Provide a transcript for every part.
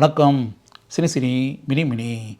வணக்கம். சினி சினி மினி மினி.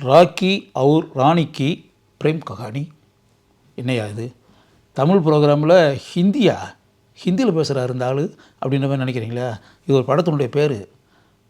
ராக்கி அவுர் ராணிக்கு பிரேம் ககானி என்னையா இது? தமிழ் ப்ரோக்ராமில் ஹிந்தியா? ஹிந்தியில் பேசுகிறாரு இந்த ஆள் அப்படின்ற மாதிரி நினைக்கிறீங்களா? இது ஒரு படத்தினுடைய பேர்.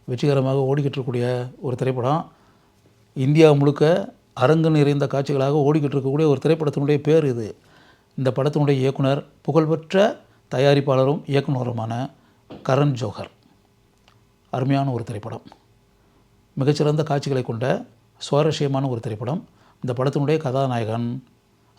வெற்றிகரமாக ஓடிக்கிட்டு இருக்கக்கூடிய ஒரு திரைப்படம். இந்தியா முழுக்க அரங்கு நிறைந்த காட்சிகளாக ஓடிக்கிட்டு இருக்கக்கூடிய ஒரு திரைப்படத்தினுடைய பேர் இது. இந்த படத்தினுடைய இயக்குனர் புகழ்பெற்ற தயாரிப்பாளரும் இயக்குனருமான கரண் ஜோஹர். அருமையான ஒரு திரைப்படம். மிகச்சிறந்த காட்சிகளை கொண்ட சுவாரஸ்யமான ஒரு திரைப்படம். இந்த படத்தினுடைய கதாநாயகன்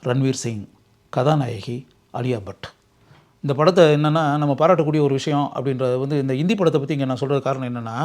ரன்வீர் சிங் கதாநாயகி அலியா பட். இந்த படத்தை என்னென்னா நம்ம பாராட்டக்கூடிய ஒரு விஷயம் அப்படின்றது வந்து இந்த இந்தி படத்தை பற்றி இங்கே நான் சொல்கிற காரணம் என்னென்னா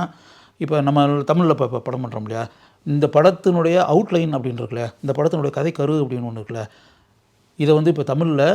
இப்போ நம்ம தமிழில் இப்போ இப்போ படம் பண்ணுறோம் இல்லையா? இந்த படத்தினுடைய அவுட்லைன் அப்படின்னு இருக்குல்ல இந்த படத்தினுடைய கதை கரு அப்படின்னு ஒன்று இருக்குல்ல? இதை வந்து இப்போ தமிழில்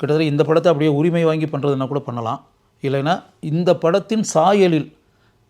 கிட்டத்தட்ட இந்த படத்தை அப்படியே உரிமை வாங்கி பண்ணுறதுனா கூட பண்ணலாம். இல்லைன்னா இந்த படத்தின் சாயலில்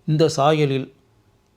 இந்த சாயலில்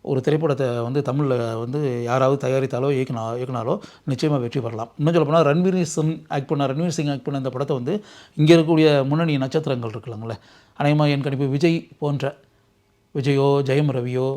ஒரு திரைப்படத்தை வந்து தமிழில் வந்து யாராவது தயாரித்தாலோ இயக்குனா இயக்குனாலோ நிச்சயமாக வெற்றி பெறலாம். இன்னும் சொல்ல போனால் ரன்வீர் சிங் ஆக்ட் பண்ண ரன்வீர் சிங் ஆக்ட் பண்ண இந்த படத்தை வந்து இங்கே இருக்கக்கூடிய முன்னணி நட்சத்திரங்கள் இருக்குல்லங்களே. அநேகமாக என் கணிப்பு விஜய் போன்ற விஜயோ ஜெயம் ரவியோ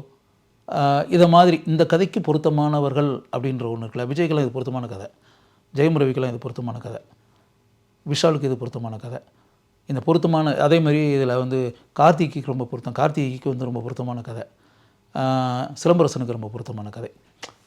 இதை மாதிரி இந்த கதைக்கு பொருத்தமானவர்கள் அப்படின்ற ஒன்று இருக்குல்ல. விஜய்க்கெல்லாம் இது பொருத்தமான கதை. ஜெயம் ரவிக்கெல்லாம் இது பொருத்தமான கதை. விஷாலுக்கு இது பொருத்தமான கதை. இந்த பொருத்தமான அதே மாதிரி இதில் வந்து கார்த்திகைக்கு ரொம்ப பொருத்தம். கார்த்திகைக்கு வந்து ரொம்ப பொருத்தமான கதை. சிலம்பரசனுக்கு ரொம்ப பொருத்தமான கதை.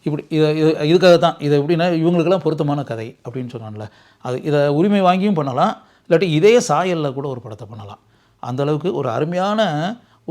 இப்படி இதை இது இதுக்காக தான். இதை எப்படின்னா இவங்களுக்கெல்லாம் பொருத்தமான கதை அப்படின்னு சொன்னான்ல. அது இதை உரிமை வாங்கியும் பண்ணலாம். இல்லாட்டி இதே சாயலில் கூட ஒரு படத்தை பண்ணலாம். அந்த அளவுக்கு ஒரு அருமையான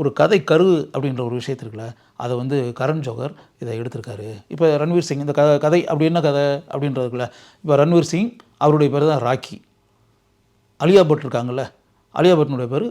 ஒரு கதை கரு அப்படின்ற ஒரு விஷயத்திற்குல அதை வந்து கரண் ஜோகர் இதை எடுத்திருக்காரு. இப்போ ரன்வீர் சிங் இந்த க கதை அப்படி என்ன கதை அப்படின்றதுக்குள்ள இப்போ ரன்வீர் சிங் அவருடைய பேர் தான் ராக்கி. அலியா பட் இருக்காங்கல்ல. அலியா பட்னுடைய பேர்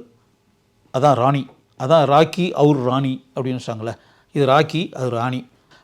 அதான் ராணி. அதான் ராக்கி அவர் ராணி அப்படின்னு வச்சாங்கல்ல. இது ராக்கி அது ராணி.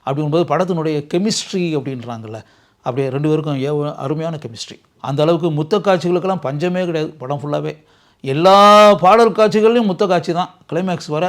அப்படிங்கும்போது படத்தினுடைய கெமிஸ்ட்ரி அப்படின்றாங்கல்ல. அப்படியே ரெண்டு பேருக்கும் ஏ அருமையான கெமிஸ்ட்ரி. அந்த அளவுக்கு முத்த காட்சிகளுக்கெல்லாம் பஞ்சமே கிடையாது. படம் ஃபுல்லாகவே எல்லா பாடல் காட்சிகள்லையும் முத்த காட்சி தான். கிளைமேக்ஸ் வர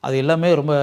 அது எல்லாமே ரொம்ப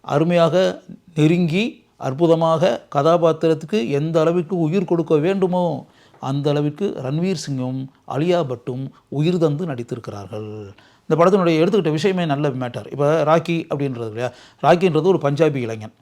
அருமையாக நெருங்கி அற்புதமாக கதாபாத்திரத்துக்கு எந்த அளவுக்கு உயிர் கொடுக்க வேண்டுமோ அந்த அளவிற்கு ரன்வீர் சிங்கும் அலியா பட்டும் உயிர் தந்து நடித்திருக்கிறார்கள். இந்த படத்தினுடைய எடுத்துக்கிட்ட விஷயமே நல்ல மேட்டர் இப்போ ராக்கி அப்படின்றது இல்லையா? ராக்கின்றது ஒரு பஞ்சாபி இளைஞன்.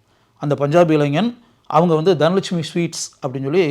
அந்த பஞ்சாபி இளைஞன் அவங்க வந்து தனலட்சுமி ஸ்வீட்ஸ் அப்படின்னு சொல்லி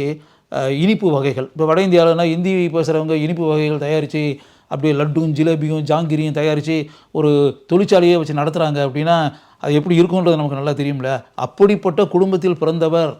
இனிப்பு வகைகள். இப்போ வட இந்தியாவிலனா இந்தி பேசுகிறவங்க இனிப்பு வகைகள் தயாரித்து அப்படியே லட்டும் ஜிலேபியும் ஜாங்கிரியும் தயாரித்து ஒரு தொழிற்சாலையை வச்சு நடத்துகிறாங்க அப்படின்னா அது எப்படி இருக்குன்றது நமக்கு நல்லா தெரியும்ல. அப்படிப்பட்ட குடும்பத்தில் பிறந்தவர்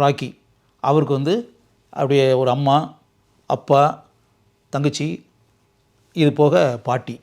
ராக்கி. அவருக்கு வந்து அப்படியே ஒரு அம்மா அப்பா தங்கச்சி இது போக பாட்டி.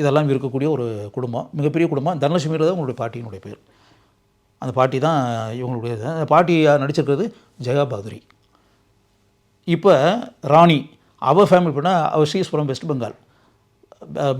இதெல்லாம் இருக்கக்கூடிய ஒரு குடும்பம் மிகப்பெரிய குடும்பம். தான் உங்களுடைய பாட்டியினுடைய பேர். அந்த பாட்டி தான் இவங்களுடைய இது. அந்த பாட்டி நடிச்சிருக்கிறது? ஜெயா பாதுரி இப்போ ராணி அவள் ஃபேமிலி பண்ணால் அவள் she's from West Bengal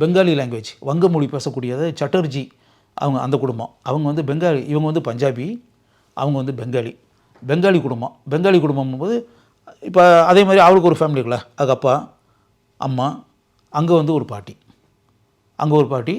Bengali language வங்க மொழி பேசக்கூடியது சட்டர்ஜி அவங்க அந்த குடும்பம். அவங்க வந்து பெங்காலி இவங்க வந்து பஞ்சாபி அவங்க வந்து பெங்காலி பெங்காலி குடும்பம். பெங்காலி குடும்பம் போது இப்போ அதே மாதிரி அவளுக்கு ஒரு ஃபேமிலிக்குள்ள அதுக்கு அப்பா அம்மா அங்கே வந்து ஒரு பாட்டி. அங்கே ஒரு பாட்டி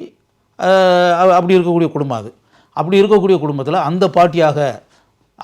அப்படி இருக்கக்கூடிய குடும்பம் அது. அப்படி இருக்கக்கூடிய குடும்பத்தில் அந்த பாட்டியாக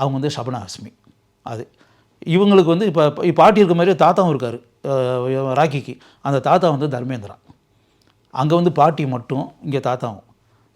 அவங்க வந்து சபனா ஹஸ்மி அது. இவங்களுக்கு வந்து இப்போ பாட்டி இருக்க மாதிரி தாத்தாவும் இருக்கார். ராக்கிக்கு. அந்த தாத்தா வந்து தர்மேந்திரா. அங்கே வந்து பாட்டி மட்டும் இங்கே தாத்தாவும்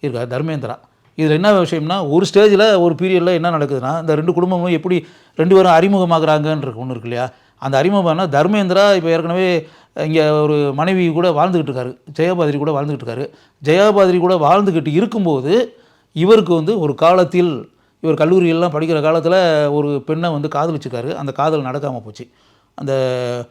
இருக்கார் தர்மேந்திரா. இதில் என்ன விஷயம்னா ஒரு ஸ்டேஜில் ஒரு பீரியடில் என்ன நடக்குதுன்னா இந்த ரெண்டு குடும்பமும் எப்படி ரெண்டு பேரும் அறிமுகமாகறாங்கன்ற ஒன்று இருக்கு இல்லையா? அந்த அறிமுகம்னா தர்மேந்திரா இப்போ ஏற்கனவே இங்கே ஒரு மனைவி கூட வாழ்ந்துக்கிட்டு இருக்காரு. ஜெயபாதிரி கூட வாழ்ந்துக்கிட்டு இருக்காரு. ஜெயபாதிரி கூட வாழ்ந்துக்கிட்டு இருக்கும்போது இவருக்கு வந்து ஒரு காலத்தில் இவர் கல்லூரியெல்லாம் படிக்கிற காலத்தில் ஒரு பெண்ணை வந்து காதலிச்சிருக்காரு அந்த காதல் நடக்காமல் போச்சு. அந்த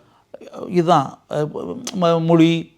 இதுதான். ம- மொழி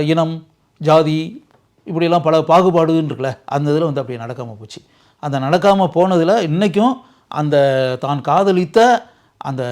இனம் ஜாதி இப்படியெல்லாம் பல பாகுபாடுன்னு இருக்குல்ல அந்த இதில் வந்து அப்படி நடக்காமல் போச்சு. அந்த நடக்காமல் போனதில் இன்றைக்கும் அந்த தான் காதலித்த அந்த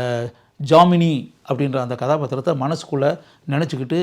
ஜாமினி அப்படின்ற அந்த கதாபாத்திரத்தை மனசுக்குள்ளே நினச்சிக்கிட்டு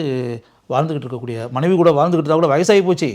வாழ்ந்துக்கிட்டு இருக்கக்கூடிய மனைவி கூட வாழ்ந்துக்கிட்டு தான் கூட வயசாகி போச்சு.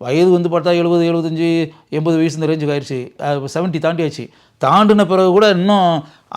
வயது வந்து பார்த்தா எழுபது எழுபத்தஞ்சி எண்பது வயசு இந்த ரேஞ்சுக்கு ஆயிடுச்சு செவன்ட்டி தாண்டியாச்சு. தாண்டின பிறகு கூட இன்னும்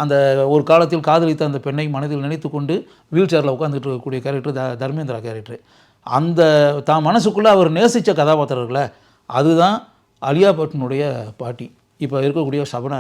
அந்த ஒரு காலத்தில் காதலித்த அந்த பெண்ணை மனதில் நினைத்து கொண்டு வீல் சேரில் உட்காந்துட்டு இருக்கக்கூடிய கேரக்டர் த தர்மேந்திரா கேரக்டர் அந்த தான் மனசுக்குள்ளே அவர் நேசித்த கதாபாத்திரம் இருக்குல்ல அதுதான் அலியா பட்டினுடைய பாட்டி. இப்போ இருக்கக்கூடிய சபனா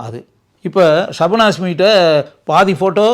அது. இப்போ ஷபனாஸ்மிகிட்ட பாதி ஃபோட்டோ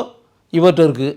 இவர்கிட்ட இருக்குது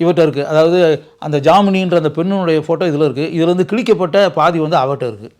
இவர்கிட்ட இருக்குது அதாவது அந்த ஜாமினின்ற அந்த பெண்ணுடைய ஃபோட்டோ இதில் இருக்குது இதிலேருந்து கிழிக்கப்பட்ட பாதி வந்து அவர்கிட்ட இருக்குது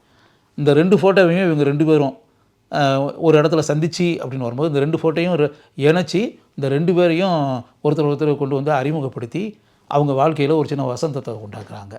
இந்த ரெண்டு ஃபோட்டோவையும் இவங்க ரெண்டு பேரும் ஒரு இடத்துல சந்திச்சு அப்படின்னு வரும்போது இந்த ரெண்டு ஃபோட்டோயும் இணைச்சி இந்த ரெண்டு பேரையும் ஒருத்தர் ஒருத்தர் கொண்டு வந்து அறிமுகப்படுத்தி அவங்க வாழ்க்கையில் ஒரு சின்ன வசந்தத்தை உண்டாக்குறாங்க.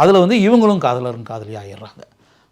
அதில் வந்து இவங்களும் காதலரும் காதலி ஆயிடுறாங்க.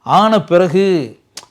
ஆன பிறகு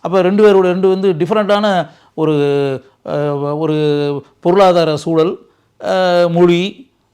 அப்போ ரெண்டு பேரோட ரெண்டு வந்து டிஃப்ரெண்ட்டான ஒரு ஒரு பொருளாதார சூழல் மொழி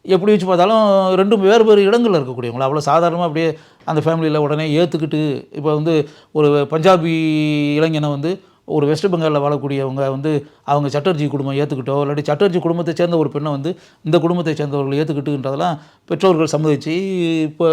எப்படி வச்சு பார்த்தாலும் ரெண்டும் வேறு வேறு இடங்களில் இருக்கக்கூடியவங்களா. அவ்வளோ சாதாரணமாக அப்படியே அந்த ஃபேமிலியில் உடனே ஏற்றுக்கிட்டு இப்போ வந்து ஒரு பஞ்சாபி இளைஞனை வந்து ஒரு வெஸ்ட் பெங்காலில் வாழக்கூடியவங்க வந்து அவங்க சட்டர்ஜி குடும்பம் ஏற்றுக்கிட்டோ இல்லாட்டி சட்டர்ஜி குடும்பத்தை சேர்ந்த ஒரு பெண்ணை வந்து இந்த குடும்பத்தை சேர்ந்தவர்கள் ஏற்றுக்கிட்டுன்றதெல்லாம் பெற்றோர்கள் சம்மதித்து இப்போ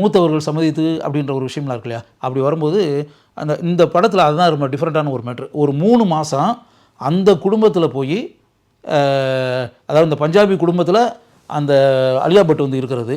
மூத்தவர்கள் சம்மதித்து அப்படின்ற ஒரு விஷயம்லாம் இருக்கு இல்லையா? அப்படி வரும்போது அந்த இந்த படத்தில் அதுதான் ரொம்ப டிஃப்ரெண்ட்டான ஒரு மேட்ரு ஒரு மூணு மாதம் அந்த குடும்பத்தில் போய் அதாவது இந்த பஞ்சாபி குடும்பத்தில் அந்த அலியா பட் வந்து இருக்கிறது.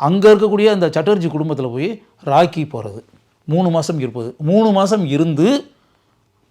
அங்கே இருக்கக்கூடிய அந்த சட்டர்ஜி குடும்பத்தில் போய் ராக்கி போகிறது மூணு மாதம் இருப்பது. மூணு மாதம் இருந்து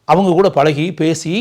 அவங்க கூட பழகி பேசி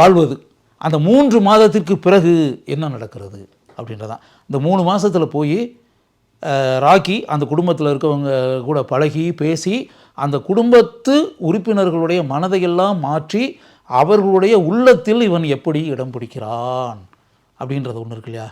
வாழ்வது. அந்த மூன்று மாதத்திற்கு பிறகு என்ன நடக்கிறது அப்படின்றதான். இந்த மூணு மாதத்தில் போய் ராக்கி அந்த குடும்பத்தில் இருக்கவங்க கூட பழகி பேசி அந்த குடும்பத்து உறுப்பினர்களுடைய மனதையெல்லாம் மாற்றி அவர்களுடைய உள்ளத்தில் இவன் எப்படி இடம் பிடிக்கிறான் அப்படின்றது ஒன்று இருக்கு இல்லையா?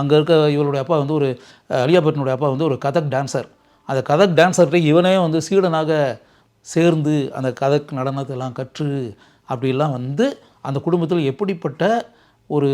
அங்கே இருக்க இவருடைய அப்பா வந்து ஒரு அலியாபட்டினுடைய அப்பா வந்து ஒரு கதக் டான்சர் அந்த கதக் டான்ஸர்கிட்ட இவனே வந்து சீடனாக சேர்ந்து அந்த கதக் நடனத்தை எல்லாம் கற்று அப்படிலாம் வந்து அந்த குடும்பத்தில் எப்படிப்பட்ட ஒரு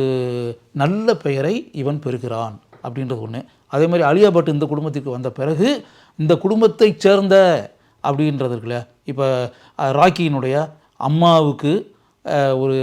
நல்ல பெயரை இவன் பெறுகிறான் அப்படின்றது ஒன்று அதே மாதிரி அலியா பட் இந்த குடும்பத்துக்கு வந்த பிறகு இந்த குடும்பத்தைச் சேர்ந்த அப்படின்றது இருக்குல்ல இப்போ ராக்கியினுடைய அம்மாவுக்கு ஒரு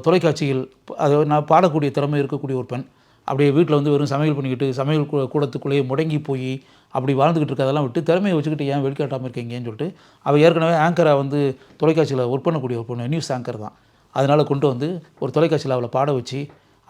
தொலைக்காட்சியில் அது நான் பாடக்கூடிய திறமை இருக்கக்கூடிய ஒரு பெண். அப்படியே வீட்டில் வந்து வெறும் சமையல் பண்ணிக்கிட்டு சமையல் கூடத்துக்குள்ளேயே முடங்கி போய் அப்படி வாழ்ந்துக்கிட்டு இருக்கதெல்லாம் விட்டு திறமையை வச்சுக்கிட்டு ஏன் வெளிக்காட்டாமல் இருக்கீங்கன்னு சொல்லிட்டு அவள் ஏற்கனவே ஆங்கரை வந்து தொலைக்காட்சியில் ஒர்க் பண்ணக்கூடிய ஒரு பொண்ணு நியூஸ் ஆங்கர் தான். அதனால் கொண்டு வந்து ஒரு தொலைக்காட்சியில் அவளை பாட வச்சு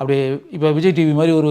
அப்படியே இப்போ விஜய் டிவி மாதிரி ஒரு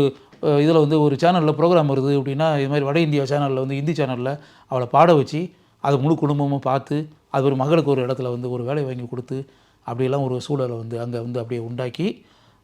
இதில் வந்து ஒரு சேனலில் ப்ரோக்ராம் வருது அப்படின்னா இது மாதிரி வட இந்தியா சேனலில் வந்து ஹிந்தி சேனலில் அவளை பாட வச்சு அதை முழு குடும்பமும் பார்த்து அது ஒரு மகளுக்கு ஒரு இடத்துல வந்து ஒரு வேலை வாங்கி கொடுத்து அப்படியெல்லாம் ஒரு சூழலை வந்து அங்கே வந்து அப்படியே உண்டாக்கி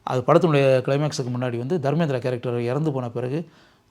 அது படத்தினுடைய கிளைமேக்ஸுக்கு முன்னாடி வந்து தர்மேந்திரா கேரக்டர் இறந்து போன பிறகு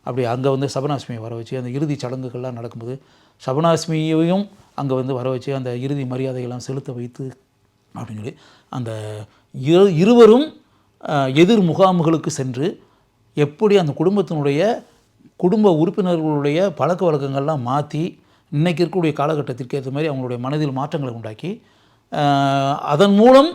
அப்படி அங்கே வந்து சபனாஸ்மியை வர வச்சு அந்த இறுதி சடங்குகள்லாம் நடக்கும்போது சபனாஸ்மியையும் அங்கே வந்து வர வச்சு அந்த இறுதி மரியாதைகள்லாம் செலுத்த வைத்து அப்படின்னு சொல்லி அந்த இரு இருவரும் எதிர் முகாம்களுக்கு சென்று எப்படி அந்த குடும்பத்தினுடைய குடும்ப உறுப்பினர்களுடைய பழக்க வழக்கங்கள்லாம் மாற்றி இன்றைக்கி இருக்கக்கூடிய காலகட்டத்திற்கு ஏற்ற மாதிரி அவங்களுடைய மனதில் மாற்றங்களை உண்டாக்கி அதன் மூலம்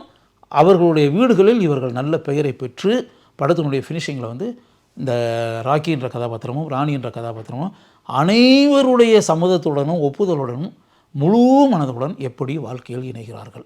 அவர்களுடைய வீடுகளில் இவர்கள் நல்ல பெயரை பெற்று படத்தினுடைய ஃபினிஷிங்கில் வந்து இந்த ராக்கி என்ற கதாபாத்திரமும் ராணி என்ற கதாபாத்திரமும் அனைவருடைய சம்மதத்துடனும் ஒப்புதலுடனும் முழு மனதுடன் எப்படி வாழ்க்கையில் இணைகிறார்கள்.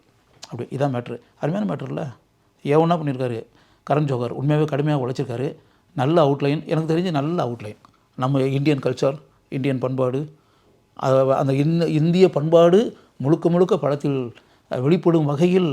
அப்படி இதான் மேட்ரு அருமையான மேட்ரு இல்லை? ஏவனா பண்ணியிருக்காரு? கரண் ஜோகர் உண்மையாகவே கடுமையாக உழைச்சிருக்காரு. நல்ல அவுட்லைன் எனக்கு தெரிஞ்சு நல்ல அவுட்லைன் நம்ம இந்தியன் கல்ச்சர் இந்தியன் பண்பாடு அந்த இந்த இந்திய பண்பாடு முழுக்க முழுக்க படத்தில் வெளிப்படும் வகையில்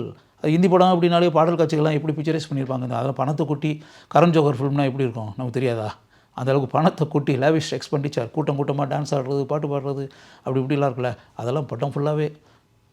ஹிந்தி படம் அப்படின்னாலே பாடல் காட்சிகள்லாம் எப்படி பிக்சரைஸ் பண்ணியிருப்பாங்க? அதில் பணத்தை கொட்டி கரண் ஜோகர் ஃபிலிம்னா எப்படி இருக்கும்? நமக்கு தெரியாதா? அந்த அளவுக்கு பணத்தை கொட்டி லேவிஷ் எக்ஸ்பெண்டிச்சர் கூட்டம் கூட்டமாக டான்ஸ் ஆடுறது பாட்டு பாடுறது அப்படி இப்படிலாம் இருக்குல்ல? அதெல்லாம் படம் ஃபுல்லாகவே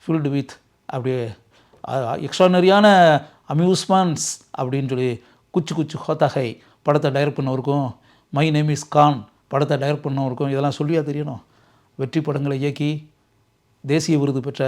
ஃபில்டு வித் அப்படியே எக்ஸ்ட்ரானரியான அம்யூஸ்மெண்ட்ஸ் அப்படின்னு சொல்லி குச்சு குச்சு ஹோத்தகை படத்தை டைரக்ட் பண்ணவருக்கும் மை நேம் இஸ் கான் படத்தை டைரக்ட் பண்ணவருக்கும் இதெல்லாம் சொல்லியா தெரியணும்? வெற்றி படங்களை இயக்கி தேசிய விருது பெற்ற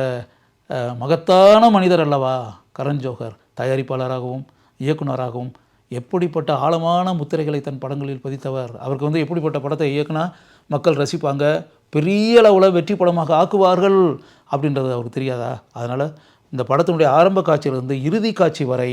மகத்தான மனிதர் அல்லவா? கரண் ஜோஹர் தயாரிப்பாளராகவும் இயக்குனராகவும் எப்படிப்பட்ட ஆழமான முத்திரைகளை தன் படங்களில் பதித்தவர். அவருக்கு வந்து எப்படிப்பட்ட படத்தை இயக்குனா மக்கள் ரசிப்பாங்க பெரிய அளவில் வெற்றி படமாக ஆக்குவார்கள் அப்படின்றது அவருக்கு தெரியாதா? அதனால் இந்த படத்தினுடைய ஆரம்ப காட்சியிலிருந்து இறுதி காட்சி வரை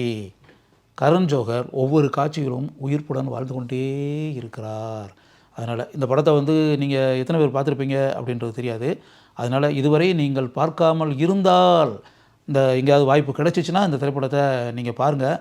கரண் ஜோகர் ஒவ்வொரு காட்சிகளும் உயிர்ப்புடன் வாழ்ந்து கொண்டே இருக்கிறார். அதனால் இந்த படத்தை வந்து நீங்கள் எத்தனை பேர் பார்த்துருப்பீங்க அப்படின்றது தெரியாது. அதனால் இதுவரை நீங்கள் பார்க்காமல் இருந்தால் இந்த எங்கேயாவது வாய்ப்பு கிடச்சிச்சின்னா இந்த திரைப்படத்தை நீங்கள் பாருங்கள்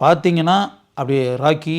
பார்த்தீங்கன்னா அப்படியே ராக்கி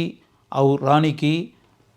அவுர் ராணிக்கு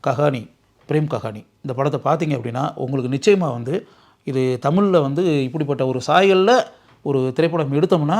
கஹானி பிரேம் கஹானி. இந்த படத்தை பார்த்தீங்க அப்படின்னா உங்களுக்கு நிச்சயமாக வந்து இது தமிழில் வந்து இப்படிப்பட்ட ஒரு சாயலில் ஒரு திரைப்படம் எடுத்தோம்னா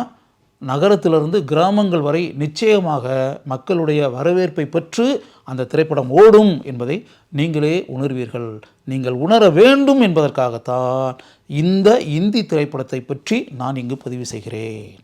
நகரத்திலிருந்து கிராமங்கள் வரை நிச்சயமாக மக்களுடைய வரவேற்பை பெற்று அந்த திரைப்படம் ஓடும் என்பதை நீங்களே உணர்வீர்கள். நீங்கள் உணர வேண்டும் என்பதற்காகத்தான் இந்த இந்தி திரைப்படத்தை பற்றி நான் இங்கு பதிவு செய்கிறேன்.